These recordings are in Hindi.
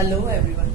Hello everyone.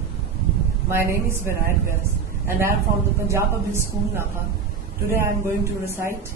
My name is Vinayat Vyas and I am from the Punjab Public School Napa. Today I am going to recite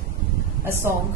a song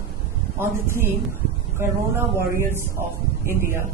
on the theme Corona Warriors of India.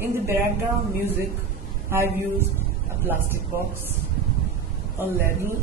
In the background music I have used a plastic box, a ladle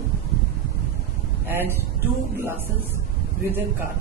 and two glasses with a card.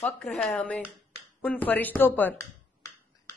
फक्र है हमें उन फरिश्तों पर,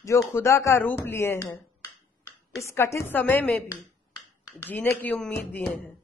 जो खुदा का रूप लिए हैं, इस कठिन समय में भी जीने की उम्मीद दिए हैं,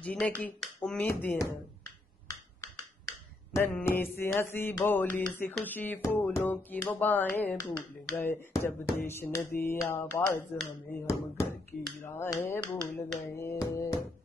जीने की उम्मीद दिए हैं। नन्ही सी हँसी भोली सी खुशी फूलों की वो बाहें भूल गए, जब देश ने दी आवाज़ हमें, हम घर की राहें भूल गए।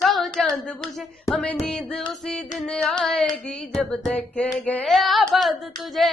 सौ चाँद बुझे हमें नींद उसी दिन आएगी जब देखेंगे आबाद तुझे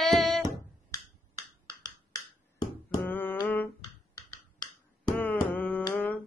हम्म, हम्म, हम्म,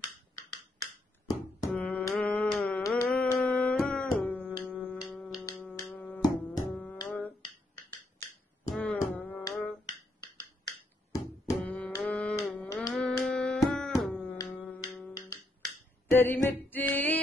तेरी मिट्टी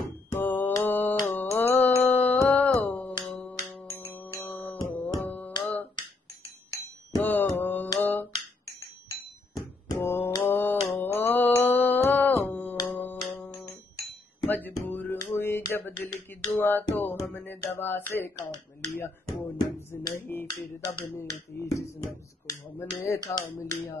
मजबूर हुई जब दिल की दुआ तो हमने दवा से काम लिया। वो नब्ज नहीं, फिर दबने थी जिस नब्ज को हमने थाम लिया।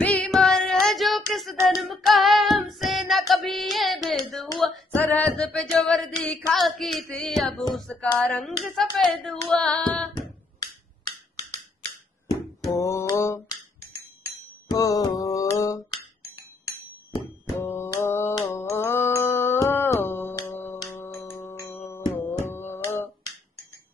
बीमार है जो किस धर्म का है, हमसे न कभी ये भेद हुआ। सरहद पे जो वर्दी खाकी थी, अब उसका रंग सफ़ेद हुआ।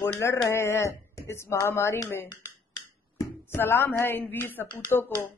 वो लड़ रहे हैं इस महामारी में। सलाम है इन वीर सपूतों को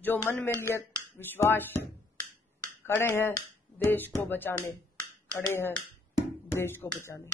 जो मन में लिए विश्वास खड़े हैं देश को बचाने, खड़े हैं देश को बचाने।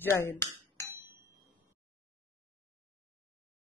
जय हिंद।